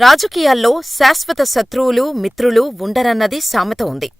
రాజకీయాల్లో శాశ్వత శత్రువులు, మిత్రులు ఉండరన్నది సామెత ఉంది.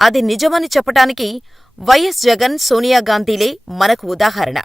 అది నిజమని చెప్పటానికి వైఎస్ జగన్, సోనియాగాంధీలే మనకు ఉదాహరణ.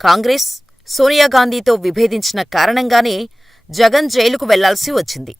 కాంగ్రెస్, సోనియాగాంధీతో విభేదించిన కారణంగానే జగన్ జైలుకు వెళ్ళాల్సి వచ్చింది.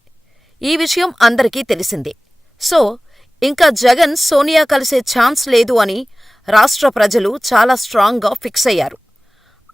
ఈ విషయం అందరికీ తెలిసిందే. సో, ఇంక జగన్, సోనియా కలిసే ఛాన్స్ లేదు అని రాష్ట్ర ప్రజలు చాలా స్ట్రాంగ్గా ఫిక్సయ్యారు.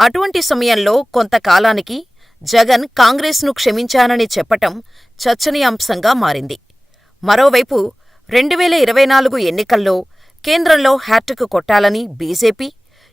అటువంటి సమయంలో కొంతకాలానికి జగన్ కాంగ్రెస్ను క్షమించానని చెప్పటం చర్చనీయాంశంగా మారింది. మరోవైపు రెండువేల ఇరవై నాలుగు ఎన్నికల్లో కేంద్రంలో హ్యాట్రిక్ కొట్టాలని బీజేపీ,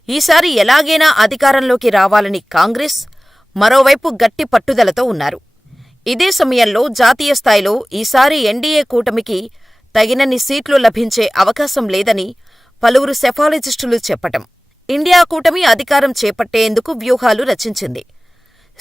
ఈసారి ఎలాగైనా అధికారంలోకి రావాలని కాంగ్రెస్ మరోవైపు గట్టి పట్టుదలతో ఉన్నారు. ఇదే సమయంలో జాతీయ స్థాయిలో ఈసారి ఎన్డీఏ కూటమికి తగినన్ని సీట్లు లభించే అవకాశం లేదని పలువురు సెఫాలజిస్టులు చెప్పటం, ఇండియా కూటమి అధికారం చేపట్టేందుకు వ్యూహాలు రచించింది.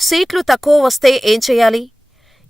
సీట్లు తక్కువ వస్తే ఏం చెయ్యాలి?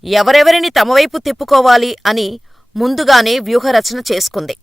ఎవరెవరిని తమవైపు తిప్పుకోవాలి అని ముందుగానే వ్యూహరచన చేసుకుంది.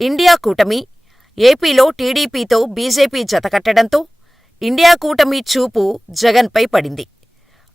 ఇండియా కూటమి, ఏపీలో టీడీపీతో బీజేపీ జతకట్టడంతో ఇండియా కూటమి చూపు జగన్పై పడింది.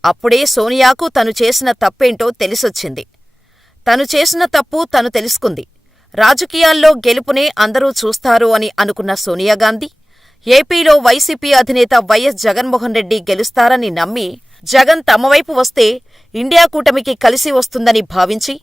అప్పుడే సోనియాకు తను చేసిన తప్పేంటో తెలిసొచ్చింది. తను చేసిన తప్పు తను తెలుసుకుంది. రాజకీయాల్లో గెలుపునే అందరూ చూస్తారు అని అనుకున్న సోనియాగాంధీ, ఏపీలో వైసీపీ అధినేత వైఎస్ జగన్మోహన్ రెడ్డి గెలుస్తారని నమ్మి జగన్ తమవైపు వస్తే ఇండియా కూటమికి కలిసి వస్తుందని భావించి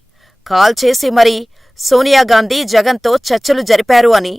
కాల్ చేసి మరీ సోనియాగాంధీ జగన్తో చర్చలు జరిపారు అని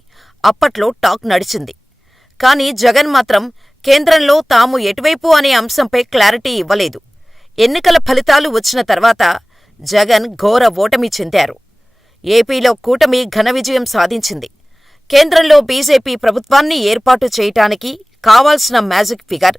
అప్పట్లో టాక్ నడిచింది. కానీ జగన్ మాత్రం కేంద్రంలో తాము ఎటువైపు అనే అంశంపై క్లారిటీ ఇవ్వలేదు. ఎన్నికల ఫలితాలు వచ్చిన తర్వాత జగన్ ఘోర ఓటమి చెందారు. ఏపీలో కూటమి ఘన విజయం సాధించింది. కేంద్రంలో బీజేపీ ప్రభుత్వాన్ని ఏర్పాటు చేయటానికి కావాల్సిన మ్యాజిక్ ఫిగర్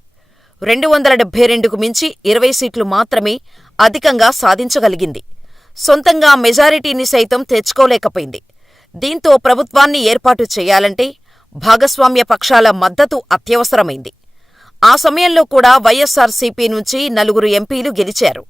రెండు వందల డెబ్బై రెండుకు మించి ఇరవై సీట్లు మాత్రమే అధికంగా సాధించగలిగింది. సొంతంగా మెజారిటీని సైతం తెచ్చుకోలేకపోయింది. దీంతో ప్రభుత్వాన్ని ఏర్పాటు చేయాలంటే భాగస్వామ్య పక్షాల మద్దతు అత్యవసరమైంది. ఆ సమయంలో కూడా వైఎస్సార్సీపీ నుంచి నలుగురు ఎంపీలు గెలిచారు.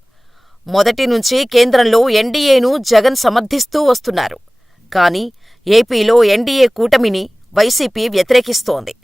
మొదటి నుంచి కేంద్రంలో ఎన్డీఏను జగన్ సమర్థిస్తూ వస్తున్నారు. కానీ ఏపీలో ఎన్డీఏ కూటమిని వైసీపీ వ్యతిరేకిస్తోంది.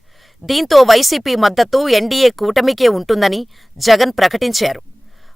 దీంతో వైసీపీ మద్దతు ఎన్డీఏ కూటమికే ఉంటుందని జగన్ ప్రకటించారు.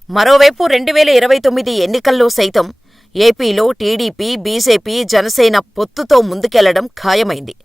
మరోవైపు రెండువేల ఇరవై తొమ్మిది ఎన్నికల్లో సైతం ఏపీలో టీడీపీ, బీజేపీ, జనసేన పొత్తుతో ముందుకెళ్ళడం ఖాయమైంది.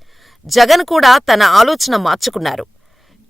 జగన్ కూడా తన ఆలోచన మార్చుకున్నారు.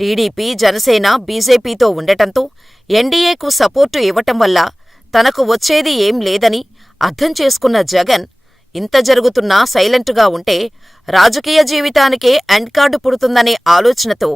టీడీపీ, జనసేన బీజేపీతో ఉండటంతో ఎన్డీఏకు సపోర్టు ఇవ్వటం వల్ల తనకు వచ్చేది ఏం లేదని అర్థం చేసుకున్న జగన్ ఇంత జరుగుతున్నా సైలెంటుగా ఉంటే రాజకీయ జీవితానికే ఎండ్కార్డు పుడుతుందనే ఆలోచనతో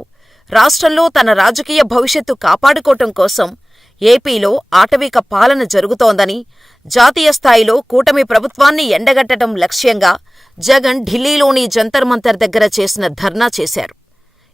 రాష్ట్రంలో తన రాజకీయ భవిష్యత్తు కాపాడుకోవటం కోసం ఏపీలో ఆటవిక పాలన జరుగుతోందని, జాతీయ స్థాయిలో కూటమి ప్రభుత్వాన్ని ఎండగట్టటం లక్ష్యంగా జగన్ ఢిల్లీలోని జంతర్ మంతర్ దగ్గర చేసిన ధర్నా చేశారు.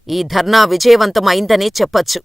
ఈ ధర్నా విజయవంతం అయిందనే చెప్పొచ్చు.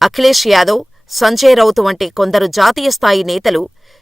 అఖిలేష్ యాదవ్, సంజయ్ రౌత్ వంటి కొందరు జాతీయ స్థాయి నేతలు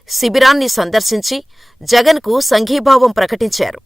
శిబిరాన్ని సందర్శించి జగన్కు సంఘీభావం ప్రకటించారు.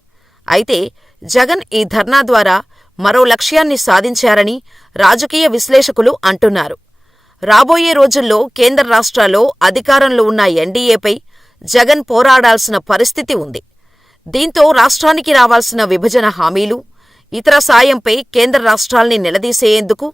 అయితే జగన్ ఈ ధర్నా ద్వారా మరో లక్ష్యాన్ని సాధించారని రాజకీయ విశ్లేషకులు అంటున్నారు. రాబోయే రోజుల్లో కేంద్ర రాష్ట్రాల్లో అధికారంలో ఉన్న ఎన్డీఏపై జగన్ పోరాడాల్సిన పరిస్థితి ఉంది. దీంతో రాష్ట్రానికి రావాల్సిన విభజన హామీలు, ఇతర సాయంపై కేంద్ర రాష్ట్రాల్ని నిలదీసేందుకు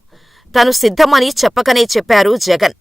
తను సిద్ధమని చెప్పకనే చెప్పారు జగన్.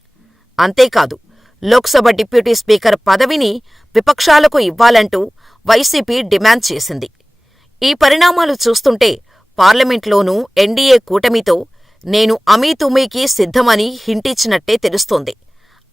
అంతేకాదు లోక్సభ డిప్యూటీ స్పీకర్ పదవిని విపక్షాలకు ఇవ్వాలంటూ వైసీపీ డిమాండ్ చేసింది. ఈ పరిణామాలు చూస్తుంటే పార్లమెంట్లోనూ ఎన్డీఏ కూటమితో నేను అమీతుమీకి సిద్ధమని హింటిచ్చినట్టే తెలుస్తోంది.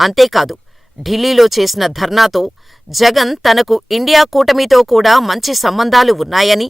అంతేకాదు ఢిల్లీలో చేసిన ధర్నాతో జగన్ తనకు ఇండియా కూటమితో కూడా మంచి సంబంధాలు ఉన్నాయని,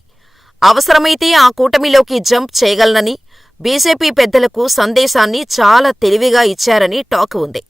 అవసరమైతే ఆ కూటమిలోకి జంప్ చేయగలనని బీజేపీ పెద్దలకు సందేశాన్ని చాలా తెలివిగా ఇచ్చారని టాక్ ఉంది.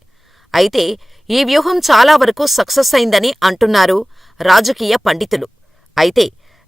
అయితే ఈ వ్యూహం చాలా వరకు సక్సెస్ అయిందని అంటున్నారు రాజకీయ పండితులు. అయితే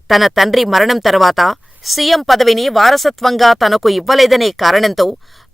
తన తండ్రి మరణం తర్వాత సీఎం పదవిని వారసత్వంగా తనకు ఇవ్వలేదనే కారణంతో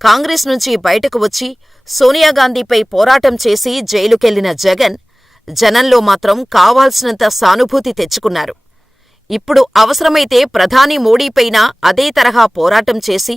కాంగ్రెస్ నుంచి బయటకు వచ్చి సోనియాగాంధీపై పోరాటం చేసి జైలుకెళ్ళిన జగన్ జనంలో మాత్రం కావాల్సినంత సానుభూతి తెచ్చుకున్నారు. ఇప్పుడు అవసరమైతే ప్రధాని మోడీపైనా అదే తరహా పోరాటం చేసి,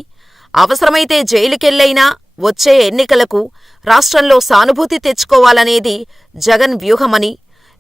అవసరమైతే జైలుకెళ్ళైనా వచ్చే ఎన్నికలకు రాష్ట్రంలో సానుభూతి తెచ్చుకోవాలనేది జగన్ వ్యూహమని,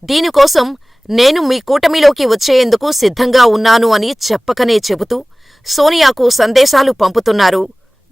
దీనికోసం నేను మీ కూటమిలోకి వచ్చేందుకు సిద్ధంగా ఉన్నాను అని చెప్పకనే చెబుతూ సోనియాకు సందేశాలు పంపుతున్నారు.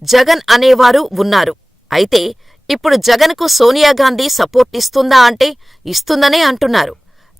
జగన్ అనేవారు ఉన్నారు. అయితే ఇప్పుడు జగన్కు సోనియా గాంధీ సపోర్ట్ ఇస్తుందా అంటే ఇస్తుందనే అంటున్నారు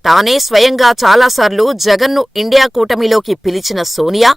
తానే స్వయంగా చాలాసార్లు జగన్ను ఇండియా కూటమిలోకి పిలిచిన సోనియా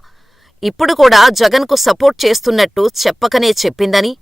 ఇప్పుడు కూడా జగన్కు సపోర్ట్ చేస్తున్నట్టు చెప్పకనే చెప్పిందని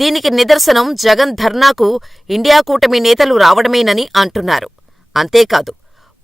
దీనికి నిదర్శనం జగన్ ధర్నాకు ఇండియా కూటమి నేతలు రావడమేనని అంటున్నారు. అంతేకాదు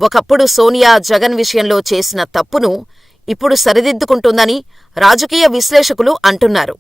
ఒకప్పుడు సోనియా జగన్ విషయంలో చేసిన తప్పును ఇప్పుడు సరిదిద్దుకుంటుందని రాజకీయ విశ్లేషకులు అంటున్నారు.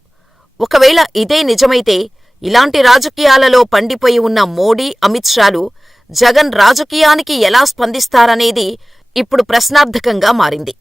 ఒకవేళ ఇదే నిజమైతే ఇలాంటి రాజకీయాలలో పండిపోయి ఉన్న మోడీ అమిత్ షాలు జగన్ రాజకీయానికి ఎలా స్పందిస్తారనేది ఇప్పుడు ప్రశ్నార్థకంగా మారింది.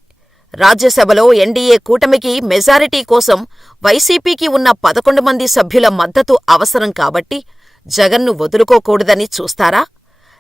రాజ్యసభలో ఎన్డీఏ కూటమికి మెజారిటీ కోసం వైసీపీకి ఉన్న పదకొండు మంది సభ్యుల మద్దతు అవసరం కాబట్టి జగన్ను వదులుకోకూడదని చూస్తారా?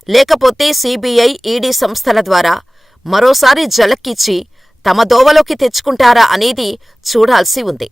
లేకపోతే సీబీఐ ఈడీ సంస్థల ద్వారా మరోసారి జలక్కిచ్చి తమ దోవలోకి తెచ్చుకుంటారా అనేది చూడాల్సి ఉంది.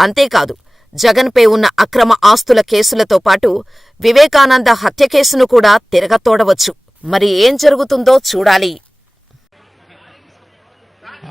అంతేకాదు జగన్పై ఉన్న అక్రమ ఆస్తుల కేసులతో పాటు వివేకానంద హత్య కేసును కూడా తిరగతోడవచ్చు మరి ఏం జరుగుతుందో చూడాలి.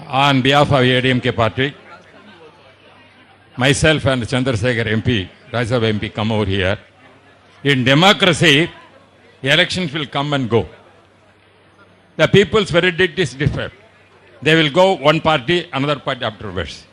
On behalf of ADMK party, myself and Chandrasekhar MP, Rajya Sabha MP come over here. In democracy, elections will come and go. The people's verdict is different. They will go one party, another party afterwards.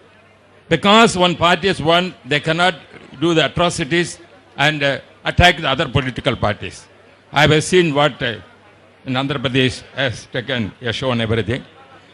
Because one party is won, they cannot do the atrocities and uh, attack the other political parties. I have seen what uh, in Andhra Pradesh has taken, has shown everything.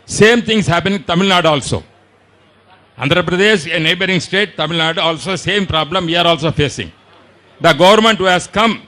Same things happen in Tamil Nadu also. Andhra Pradesh, a neighboring state, Tamil Nadu also same problem we are also facing. The government who has come,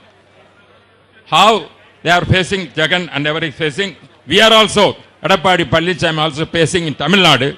how they are facing Jagan and everybody facing, we are also, Adapadi Pallicham also facing in Tamil Nadu.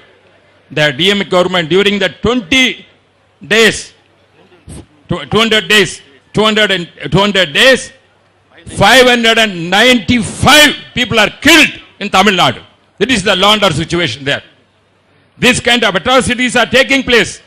The DM government during the 20 days, 200 days, 200, and, 200 days, 595 people are killed in Tamil Nadu. That is the law and order situation there. These kind of atrocities are taking place.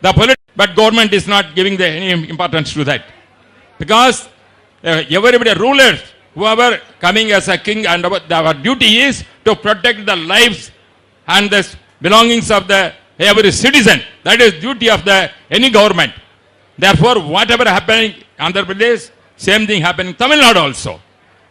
The polit- but government is not giving the, any importance to that. Because uh, everybody, rulers, whoever coming as a king and our, our duty is to protect the lives and the belongings of the every citizen. That is duty of the any government. Therefore, whatever happening Andhra Pradesh, same thing happening Tamil Nadu also.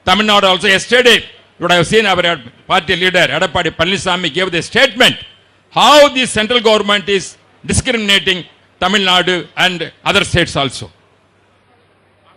Tamil Nadu also yesterday, what I have seen our party leader, Edapadi Palaniswamy gave the statement how the central government is discriminating Tamil Nadu and other states also.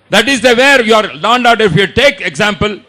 That is the where your law and order, if you take example,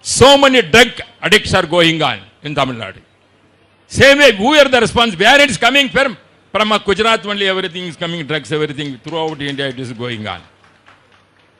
so many drug addicts are going on in Tamil Nadu. Same way, who are the response? Where it is coming from? From uh, Gujarat only everything is coming, drugs, everything throughout India it is going on.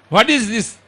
What is this?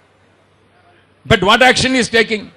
But what action is taking?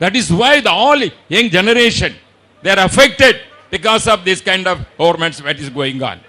That is why the all young generation, they are affected because of this kind of governments that is going on.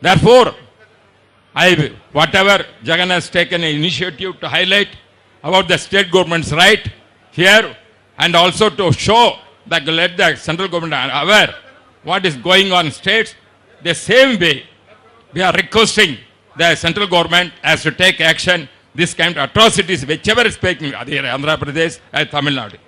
Therefore, I, whatever Jagan has taken an initiative to highlight about the state government's right here and also to show that let the central government are aware what is going on in states, the same way we are requesting the central government has to take action this kind of atrocities whichever is taking Andhra Pradesh or Tamil Nadu.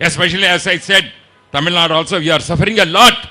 Especially as I said, Tamil Nadu also we are suffering a lot.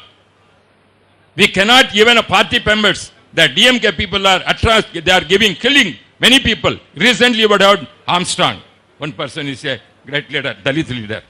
We cannot even a party members. The DMK people are atrocious. They are giving, killing many people. Recently, we heard Armstrong. One person is a great leader, Dalit leader.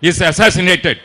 He is assassinated.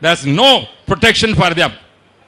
There's no protection for them.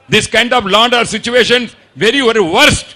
This kind of order situation, very, very worst.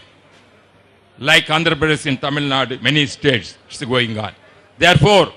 Like Andhra Pradesh in Tamil Nadu, many states, it's going on. Therefore,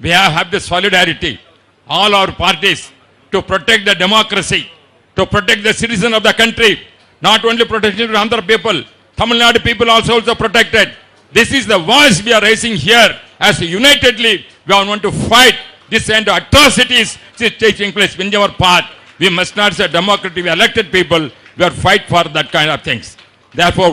we have, have the solidarity, all our parties, to protect the democracy, to protect the citizen of the country, not only protection of Andhra people, Tamil Nadu people also also protected. This is the voice we are raising here as unitedly we all want to fight this kind of atrocities which taking place in our part. We must not say democracy, we elected people, we are fight for that kind of things. Therefore,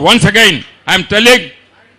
once again, I am telling,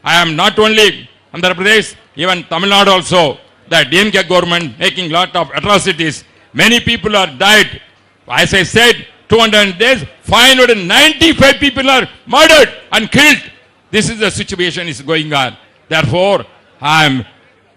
I am not only Andhra Pradesh, even Tamil Nadu also, the DMK government making lot of atrocities. Many people are died. As I said, 200 days, 595 people are murdered and killed. This is the situation is going on. Therefore, I am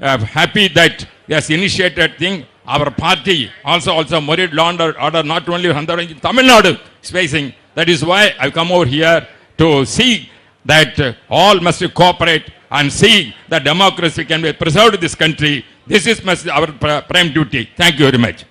uh, happy that has initiated thing. Our party also also Murid law and order not only Andhra, Tamil Nadu is facing. That is why I come over here to see that uh, all must cooperate and see that democracy can be preserved in this country. This is my- our prime duty. Thank you very much.